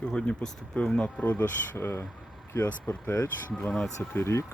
Сьогодні поступив на продаж Kia Sportage 12 рік,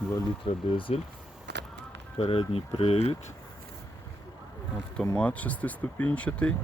2 літра дизель, передній привід, автомат шестиступінчатий,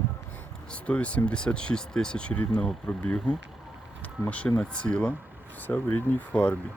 186 тисяч рідного пробігу, машина ціла, вся в рідній фарбі.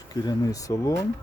Шкіряний салон.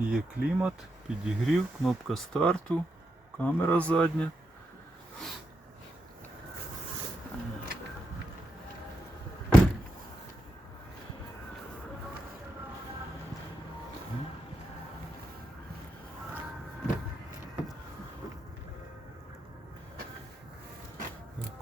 Є клімат, підігрів, кнопка старту, камера задня.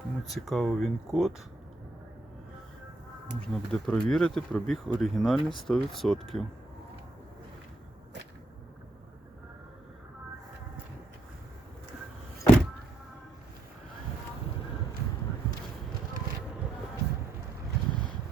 Кому цікаво він код, можна буде провірити, пробіг оригінальний 100%.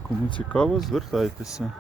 Кому цікаво, звертайтеся.